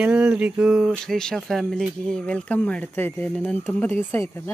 ಎಲ್ರಿಗೂ ಶ್ರೇಷಾ ಫ್ಯಾಮಿಲಿಗೆ ವೆಲ್ಕಮ್ ಮಾಡ್ತಾ ಇದ್ದೇನೆ. ನಾನು ತುಂಬ ದಿವಸ ಆಯ್ತಲ್ಲ,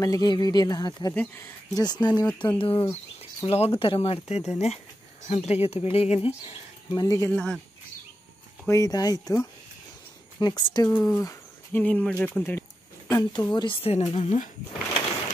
ಮಲ್ಲಿಗೆ ವಿಡಿಯೋ ಎಲ್ಲ ಹಾಕದೆ. ಜಸ್ಟ್ ನಾನು ಇವತ್ತೊಂದು ವ್ಲಾಗ್ ಥರ ಮಾಡ್ತಾ ಇದ್ದೇನೆ. ಅಂದರೆ ಇವತ್ತು ಬೆಳಿಗ್ಗೆನೆ ಮಲ್ಲಿಗೆಲ್ಲ ಕೊಯ್ದಾಯಿತು. ನೆಕ್ಸ್ಟು ಇನ್ನೇನು ಮಾಡಬೇಕು ಅಂತೇಳಿ ನಾನು ತೋರಿಸ್ತೇನೆ ನಾನು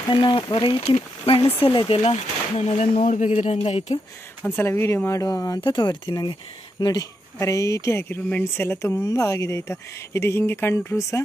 ನನ್ನ ವೆರೈಟಿ ಮೆಣಸೆಲ್ಲ ಇದೆಯಲ್ಲ, ನಾನು ಅದನ್ನು ನೋಡಬೇಕಿದ್ರೆ ಅಂದಾಯಿತು ಒಂದು ಸಲ ವೀಡಿಯೋ ಮಾಡುವ ಅಂತ ತೋರ್ತೀನಿ ನನಗೆ ನೋಡಿ ವೆರೈಟಿ ಆಗಿರೋ ಮೆಣಸೆಲ್ಲ ತುಂಬ ಆಗಿದೆ, ಆಯಿತಾ? ಇದು ಹೀಗೆ ಕಂಡರೂ ಸಹ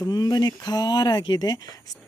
ತುಂಬಾ ಖಾರ ಆಗಿದೆ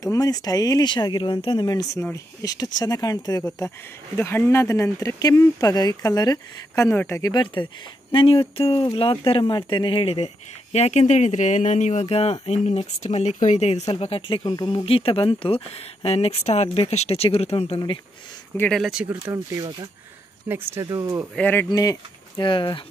ತುಂಬಾ ಸ್ಟೈಲಿಶ್ ಆಗಿರುವಂಥ ಒಂದು ಮೆಣಸು ನೋಡಿ. ಎಷ್ಟು ಚೆನ್ನಾಗಿ ಕಾಣ್ತದೆ ಗೊತ್ತಾ? ಇದು ಹಣ್ಣಾದ ನಂತರ ಕೆಂಪಾಗಿ ಕಲರ್ ಕನ್ವರ್ಟ್ ಆಗಿ ಬರ್ತದೆ. ನಾನು ಇವತ್ತು ವ್ಲಾಗ್ ಥರ ಮಾಡ್ತೇನೆ ಹೇಳಿದೆ. ಯಾಕೆಂತ ಹೇಳಿದರೆ ಇವಾಗ ಇನ್ನು ನೆಕ್ಸ್ಟ್ ಮಲ್ಲಿಗೆ ಕೊಯ್ದೆ ಇದು ಸ್ವಲ್ಪ ಕಟ್ಲಿಕ್ಕೆ ಉಂಟು, ಮುಗೀತಾ ಬಂತು. ನೆಕ್ಸ್ಟ್ ಆಗಬೇಕಷ್ಟೇ ಚಿಗುರುತ್ತಾ ಉಂಟು ನೋಡಿ. ಗಿಡ ಎಲ್ಲ ಚಿಗುರುತ್ತಾ ಉಂಟು ಇವಾಗ. ನೆಕ್ಸ್ಟ್ ಅದು ಎರಡನೇ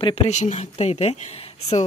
ಪ್ರಿಪ್ರೇಷನ್ ಆಗ್ತಾ ಇದೆ. ಸೊ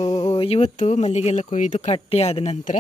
ಇವತ್ತು ಮಲ್ಲಿಗೆಲ್ಲ ಕೊಯ್ದು ಕಟ್ಟಿ ಆದ ನಂತರ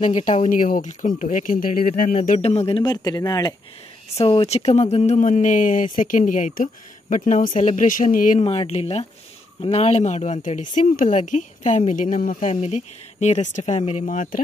ನನಗೆ ಟೌನಿಗೆ ಹೋಗ್ಲಿಕ್ಕೆ ಉಂಟು. ಯಾಕೆಂತ ಹೇಳಿದರೆ ನನ್ನ ದೊಡ್ಡ ಮಗನು ಬರ್ತಾರೆ ನಾಳೆ. ಸೊ ಚಿಕ್ಕ ಮಗಂದು ಮೊನ್ನೆ ಸೆಕೆಂಡಿಗೆ ಆಯಿತು. ಬಟ್ ನಾವು ಸೆಲೆಬ್ರೇಷನ್ ಏನು ಮಾಡಲಿಲ್ಲ. ನಾಳೆ ಮಾಡುವ ಅಂತೇಳಿ. ಸಿಂಪಲ್ಲಾಗಿ ಫ್ಯಾಮಿಲಿ ನಮ್ಮ ಫ್ಯಾಮಿಲಿ ನಿಯರೆಸ್ಟ್ ಫ್ಯಾಮಿಲಿ ಮಾತ್ರ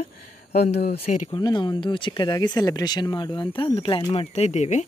ಒಂದು ಸೇರಿಕೊಂಡು ನಾವೊಂದು ಚಿಕ್ಕದಾಗಿ ಸೆಲೆಬ್ರೇಷನ್ ಮಾಡುವಂಥ ಒಂದು ಪ್ಲ್ಯಾನ್ ಮಾಡ್ತಾ ಇದ್ದೇವೆ.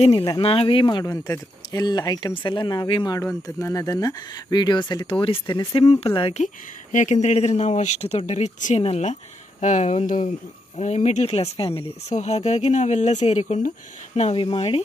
ಏನಿಲ್ಲ, ನಾವೇ ಮಾಡುವಂಥದ್ದು. ಎಲ್ಲ ಐಟಮ್ಸ್ ಎಲ್ಲ ನಾವೇ ಮಾಡುವಂಥದ್ದು. ನಾನು ಅದನ್ನು ವೀಡಿಯೋಸಲ್ಲಿ ತೋರಿಸ್ತೇನೆ ಸಿಂಪಲಾಗಿ ಯಾಕೆಂತ ಹೇಳಿದರೆ ನಾವು ಅಷ್ಟು ದೊಡ್ಡ ರಿಚ್ ಏನಲ್ಲ ಒಂದು ಮಿಡ್ಲ್ ಕ್ಲಾಸ್ ಫ್ಯಾಮಿಲಿ ಸೊ ಹಾಗಾಗಿ ನಾವೆಲ್ಲ ಸೇರಿಕೊಂಡು ನಾವೇ ಮಾಡಿ,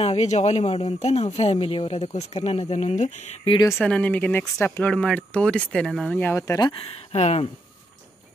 ನಾವೇ ಜಾಲಿ ಮಾಡುವಂಥ ನಾವು ಫ್ಯಾಮಿಲಿಯವರು ಅದಕ್ಕೋಸ್ಕರ ನಾನು ಅದನ್ನೊಂದು ವೀಡಿಯೋಸ ನಾನು ನಿಮಗೆ ನೆಕ್ಸ್ಟ್ ಅಪ್ಲೋಡ್ ಮಾಡಿ ತೋರಿಸ್ತೇನೆ ನಾನು ಯಾವ ಥರ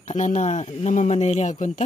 ನನ್ನ, ನಮ್ಮ ಮನೆಯಲ್ಲಿ ಆಗುವಂಥ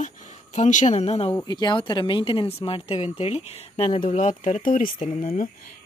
ಫಂಕ್ಷನನ್ನು ನಾವು ಯಾವ ಥರ ಮೇಂಟೆನೆನ್ಸ್ ಮಾಡ್ತೇವೆ ಅಂತೇಳಿ ನಾನು ಅದು ವ್ಲಾಗ್ ಥರ ತೋರಿಸ್ತೇನೆ ನಾನು.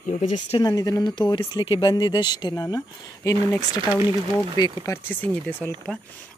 ಇವಾಗ ಜಸ್ಟ್ ನಾನು ಇದನ್ನೊಂದು ತೋರಿಸಲಿಕ್ಕೆ ಬಂದಿದ್ದಷ್ಟೇ ನಾನು. ಇನ್ನು ನೆಕ್ಸ್ಟ್ ಟೌನಿಗೆ ಹೋಗಬೇಕು. ಪರ್ಚೇಸಿಂಗ್ ಇದೆ ಸ್ವಲ್ಪ.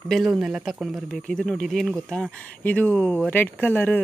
ಬೆಲೂನೆಲ್ಲ ತಗೊಂಡು ಬರಬೇಕು. ಇದು ನೋಡಿ, ಇದೇನು ಗೊತ್ತಾ? ಇದು ರೆಡ್ ಕಲರ್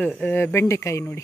ಬೆಂಡೆಕಾಯಿ ನೋಡಿ.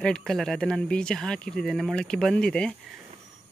ರೆಡ್ ಕಲರ್ ಅದು ನಾನು ಬೀಜ ಹಾಕಿಟ್ಟಿದ್ದೇನೆ. ಮೊಳಕೆ ಬಂದಿದೆ.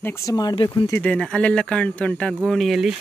ನೆಕ್ಸ್ಟ್ ಮಾಡಬೇಕು ಅಂತಿದ್ದೇನೆ. ಅಲ್ಲೆಲ್ಲ ಕಾಣ್ತುಂಟ ಗೋಣಿಯಲ್ಲಿ?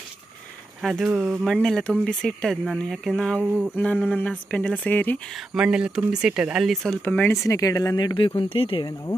ಅದು ಮಣ್ಣೆಲ್ಲ ತುಂಬಿಸಿ ಇಟ್ಟದ್ದು ನಾನು. ಯಾಕೆ ನಾವು, ನಾನು ನನ್ನ ಹಸ್ಬೆಂಡ್ ಎಲ್ಲ ಸೇರಿ ಮಣ್ಣೆಲ್ಲ ತುಂಬಿಸಿ ಇಟ್ಟದ್ದು ಅಲ್ಲಿ ಸ್ವಲ್ಪ ಮೆಣಸಿನ ಗಿಡ ನೆಡಬೇಕು ಅಂತ ಇದ್ದೇವೆ ನಾವು.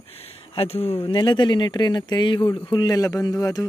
ಅದು ನೆಲದಲ್ಲಿ ನೆಟ್ಟರೆ ಏನಾಗ್ತದೆ, ಈ ಹುಳು, ಹುಲ್ಲೆಲ್ಲ ಬಂದು ಅದು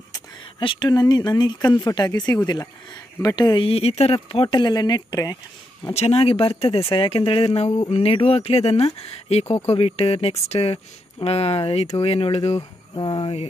ಅಷ್ಟು ನನಗೆ ನನಗೆ ಕನ್ಫರ್ಟ್ ಆಗಿ ಸಿಗುವುದಿಲ್ಲ ಬಟ್ ಈ ಈ ಥರ ಪಾಟಲ್ಲೆಲ್ಲ ನೆಟ್ಟರೆ ಚೆನ್ನಾಗಿ ಬರ್ತದೆ ಸಹ. ಯಾಕೆಂತ ಹೇಳಿದ್ರೆ ನಾವು ನೆಡುವಾಗಲೇ ಅದನ್ನು ಈ ಕೋಕೋಬಿಟ್ ನೆಕ್ಸ್ಟ್ ಇದು ಏನು ಹೇಳೋದು?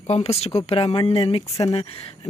ಕಾಂಪೋಸ್ಟ್ ಗೊಬ್ಬರ, ಮಣ್ಣನ್ನು ಮಿಕ್ಸನ್ನು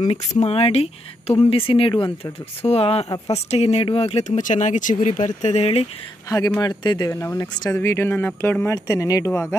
ಮಿಕ್ಸ್ ಮಾಡಿ ತುಂಬಿಸಿ ನೆಡುವಂಥದ್ದು. ಸೊ ಆ ಫಸ್ಟಿಗೆ ನೆಡುವಾಗಲೇ ತುಂಬ ಚೆನ್ನಾಗಿ ಚಿಗುರಿ ಬರ್ತದೆ ಹೇಳಿ ಹಾಗೆ ಮಾಡ್ತಾ ಇದ್ದೇವೆ. ನಾವು ನೆಕ್ಸ್ಟ್ ಅದು ವೀಡಿಯೋ ನಾನು ಅಪ್ಲೋಡ್ ಮಾಡ್ತೇನೆ ನೆಡುವಾಗ.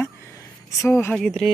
ಸೊ ಹಾಗಿದ್ರೆ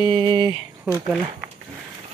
ಹೋಗಲ್ಲ.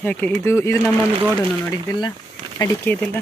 ಯಾಕೆ? ಇದು ಇದು ನಮ್ಮೊಂದು ಗೋಡನ್ನು ನೋಡಿ, ಇದೆಲ್ಲ ಅಡಿಕೆ, ಇದೆಲ್ಲ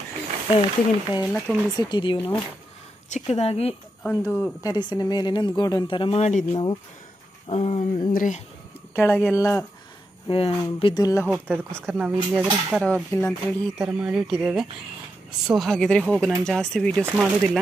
ತೆಂಗಿನಕಾಯಿ ಎಲ್ಲ ತುಂಬಿಸಿಟ್ಟಿದ್ದೀವಿ ನಾವು. ಚಿಕ್ಕದಾಗಿ ಒಂದು ಟೆರಿಸಿನ ಮೇಲಿನ ಒಂದು ಗೋಡನ್ ಥರ ಮಾಡಿದ್ದು ನಾವು. ಅಂದರೆ ಕೆಳಗೆಲ್ಲ ಬಿದ್ದೆಲ್ಲ ಹೋಗ್ತದೆ ಅದಕ್ಕೋಸ್ಕರ ನಾವು ಇಲ್ಲಿ ಆದರೆ ಪರವಾಗಿಲ್ಲ ಅಂತೇಳಿ ಈ ಥರ ಮಾಡಿ ಇಟ್ಟಿದ್ದೇವೆ. ಸೊ ಹಾಗಿದ್ರೆ ಹೋಗು. ನಾನು ಜಾಸ್ತಿ ವೀಡಿಯೋಸ್ ಮಾಡೋದಿಲ್ಲ.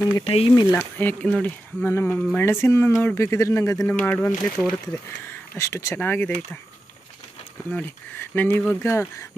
ನನಗೆ ಟೈಮ್ ಇಲ್ಲ. ಯಾಕೆ ನೋಡಿ, ನನ್ನ ಮೆಣಸಿನ ನೋಡಬೇಕಿದ್ರೆ ನನಗೆ ಅದನ್ನು ಮಾಡುವಂತಲೇ ತೋರುತ್ತದೆ. ಅಷ್ಟು ಚೆನ್ನಾಗಿದೆ ಆಯಿತಾ? ನೋಡಿ, ನಾನು ಇವಾಗ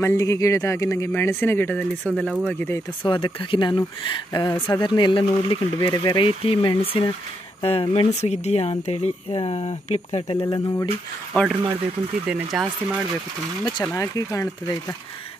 ಮಲ್ಲಿಗೆ ಗಿಡದಾಗಿ ನನಗೆ ಮೆಣಸಿನ ಗಿಡದಲ್ಲಿ ಸೊ ಒಂದು ಲವ್ ಆಗಿದೆ ಆಯಿತಾ? ಸೊ ಅದಕ್ಕಾಗಿ ನಾನು ಸಾಧಾರಣ ಎಲ್ಲ ನೋಡಲಿಕ್ಕೆ ಉಂಟು. ಬೇರೆ ವೆರೈಟಿ ಮೆಣಸಿನ ಮೆಣಸು ಇದೆಯಾ ಅಂತೇಳಿ ಫ್ಲಿಪ್ಕಾರ್ಟಲ್ಲೆಲ್ಲ ನೋಡಿ ಆರ್ಡ್ರ್ ಮಾಡಬೇಕು ಅಂತಿದ್ದೇನೆ ಜಾಸ್ತಿ ಮಾಡಬೇಕು, ತುಂಬ ಚೆನ್ನಾಗಿ ಕಾಣ್ತದೆ ಆಯಿತಾ?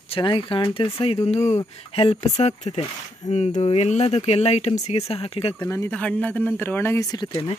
ಚೆನ್ನಾಗಿ ಕಾಣ್ತದೆ ಸಹ, ಇದೊಂದು ಹೆಲ್ಪ್ ಸಹ ಆಗ್ತದೆ. ಒಂದು ಎಲ್ಲದಕ್ಕೂ, ಎಲ್ಲ ಐಟಮ್ಸಿಗೆ ಸಹ ಹಾಕ್ಲಿಕ್ಕೆ ಆಗ್ತದೆ. ನಾನು ಇದು ಹಣ್ಣಾದ ನಂತರ ಒಣಗಿಸಿಡ್ತೇನೆ.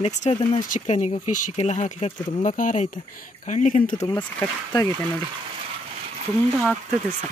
ನೆಕ್ಸ್ಟ್ ಅದನ್ನು ಚಿಕನಿಗೆ ಫಿಶ್ಶಿಗೆಲ್ಲ ಹಾಕ್ಲಿಕ್ಕೆ ಆಗ್ತದೆ. ತುಂಬ ಖಾರ ಆಯಿತಾ? ಕಾಣಲಿಕ್ಕಂತೂ ತುಂಬ ಸಖತ್ತಾಗಿದೆ ನೋಡಿ. ತುಂಬ ಆಗ್ತದೆ ಸಹ.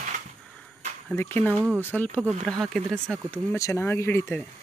ಅದಕ್ಕೆ ನಾವು ಸ್ವಲ್ಪ ಗೊಬ್ಬರ ಹಾಕಿದರೆ ಸಾಕು. ತುಂಬ ಚೆನ್ನಾಗಿ ಹಿಡಿತದೆ.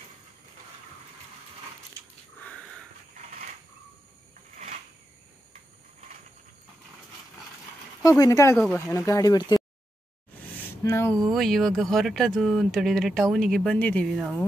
ಹೋಗು ಇನ್ನು ಕೆಳಗೆ ಹೋಗುವ ಏನೋ ಗಾಡಿ ಬಿಡ್ತೀವಿ ನಾವು ಇವಾಗ ಹೊರಟದು ಅಂತ ಹೇಳಿದರೆ ಟೌನಿಗೆ ಬಂದಿದ್ದೀವಿ ನಾವು.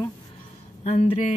ಅಂದರೆ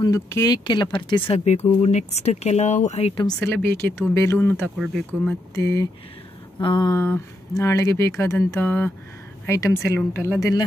ಒಂದು ಕೇಕ್ ಎಲ್ಲ ಪರ್ಚೇಸ್ ಆಗಬೇಕು. ನೆಕ್ಸ್ಟ್ ಕೆಲವು ಐಟಮ್ಸ್ ಎಲ್ಲ ಬೇಕಿತ್ತು. ಬೆಲೂನು ತಗೊಳ್ಬೇಕು ಮತ್ತು ನಾಳೆಗೆ ಬೇಕಾದಂಥ ಐಟಮ್ಸ್ ಎಲ್ಲ ಉಂಟಲ್ಲ, ಅದೆಲ್ಲ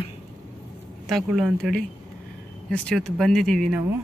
ತಗೊಳ್ಳೋ ಅಂಥೇಳಿ ಜಸ್ಟ್ ಇವತ್ತು ಬಂದಿದ್ದೀವಿ ನಾವು.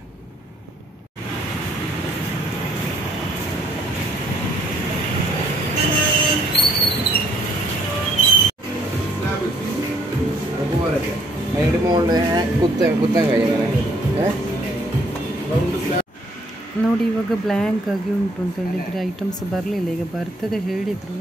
ನೋಡಿ, ಇವಾಗ ಬ್ಲ್ಯಾಂಕ್ ಆಗಿ ಉಂಟು ಅಂತ ಹೇಳಿದ್ರೆ ಐಟಮ್ಸ್ ಬರಲಿಲ್ಲ. ಈಗ ಬರ್ತದೆ ಹೇಳಿದ್ರು.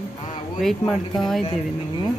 ವೆಯ್ಟ್ ಮಾಡ್ತಾ ಇದ್ದೇವೆ ನಾವು.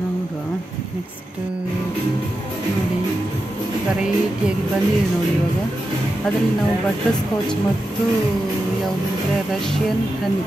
ನೋಡುವ. ನೆಕ್ಸ್ಟ್ ನೋಡಿ ವೆರೈಟಿಯಾಗಿ ಬಂದಿದೆ ನೋಡಿ ಇವಾಗ. ಅದರಲ್ಲಿ ನಾವು ಬಟರ್ ಸ್ಕಾಚ್ ಮತ್ತು ಯಾವುದಂದ್ರೆ ರಷ್ಯನ್ ಹನಿ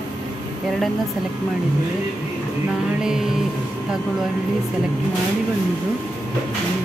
ಎರಡನ್ನ ಸೆಲೆಕ್ಟ್ ಮಾಡಿದ್ದೀವಿ. ನಾಳೆ ತಗೊಳ್ಳುವ ಹಳ್ಳಿ ಸೆಲೆಕ್ಟ್ ಮಾಡಿ ಬಂದಿದ್ದು.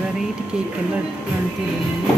ವೆರೈಟಿ ಕೇಕ್ ಎಲ್ಲ ಕಾಣ್ತಿದೆ ನೋಡಿ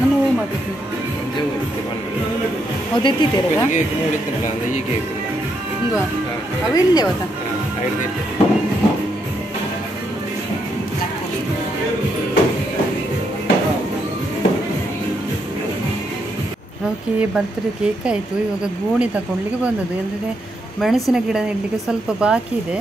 ನಾನು ಹಿಂಗ ಅವೆಲ್ಲಿ ಅವತ್ತ ಓಕೆ ಬರ್ತ್ಡೇ ಕೇಕ್ ಆಯಿತು. ಇವಾಗ ಗೋಣಿ ತಗೊಳ್ಳಿಕ್ಕೆ ಬಂದದ್ದು. ಅಂದರೆ ಮೆಣಸಿನ ಗಿಡ ನೆಡಲಿಕ್ಕೆ ಸ್ವಲ್ಪ ಬಾಕಿ ಇದೆ.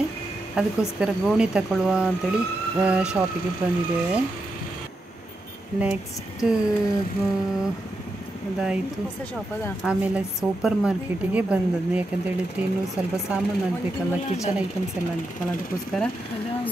ಅದಕ್ಕೋಸ್ಕರ ಗೋಣಿ ತಗೊಳ್ಳುವ ಅಂಥೇಳಿ ಶಾಪಿಗೆ ಬಂದಿದ್ದೇವೆ ನೆಕ್ಸ್ಟ್ ಅದಾಯಿತು. ಆಮೇಲೆ ಸೂಪರ್ ಮಾರ್ಕೆಟಿಗೆ ಬಂದದ್ದು. ಯಾಕಂತ ಹೇಳಿದ್ರೆ ಇನ್ನು ಸ್ವಲ್ಪ ಸಾಮಾನು ಆಗಬೇಕಲ್ಲ ಕಿಚನ್ ಐಟಮ್ಸ್ ಎಲ್ಲ ಆಗಬೇಕಲ್ಲ ಅದಕ್ಕೋಸ್ಕರ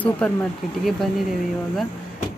ಸೂಪರ್ ಮಾರ್ಕೆಟಿಗೆ ಬಂದಿದ್ದೇವೆ ಇವಾಗ.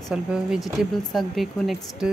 ಸ್ವಲ್ಪ ವೆಜಿಟೇಬಲ್ಸ್ ಆಗಬೇಕು ನೆಕ್ಸ್ಟ್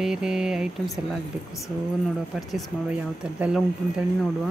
ಬೇರೆ ಐಟಮ್ಸ್ ಎಲ್ಲ ಆಗಬೇಕು. ಸೊ ನೋಡುವ ಪರ್ಚೇಸ್ ಮಾಡುವ ಯಾವ ಥರದ್ದೆಲ್ಲ ಉಂಟು ಅಂತೇಳಿ ನೋಡುವ.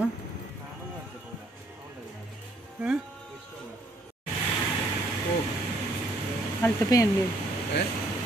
అలతపోయండి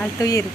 అలతయ్యారు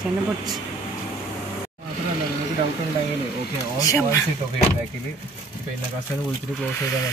చిన్నపొచ్చు డౌట్ ഉണ്ടായാലേ ഓക്കെ ഓൺ സീറ്റ് ഒക്കെ ഉണ്ടാക്കിയില് പിന്നെ കസ്റ്റമർ വിളിച്ചിട്ട് ക്ലോസ് ചെയ്താൽ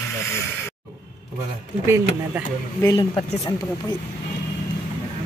ബెలూన్ అదా బెలూన్ పర్చేస్ అనుకుగా పోయి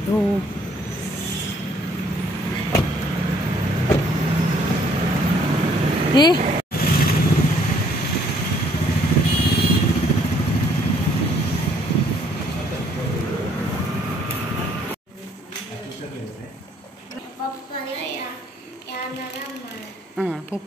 ఓ ఏ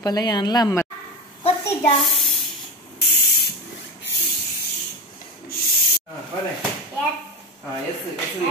ಏ ಹಾಂ ಪುಪ್ಪಲ ಯಾನ್ಲ ಅಮ್ಮ ಗೊತ್ತಿದ್ದ ಹಾಂ ಬರೇ ಹಾಂ ಎಸ್ ಎಸ್ ಇಲ್ಲ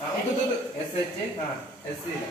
ಹಾಂ ಎಸ್ ಎಚ್ ಹಾಂ ಎಸ್ ಇಲ್ಲ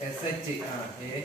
ಎಸ್ ಎಚ್ ಹಾಂ ಎ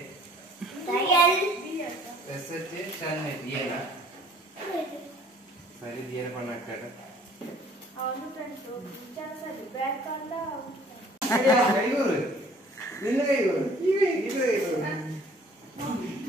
ಎಸ್ ಎಚ್ ಶನ್ ಏನ ಸರಿ ದಿಯರ ಪಣ ಹಾಕಟ ಕೈಗೂರು ನಿನ್ನ ಕೈಗೂರು ಈ ಕೈ ಇದು Amen.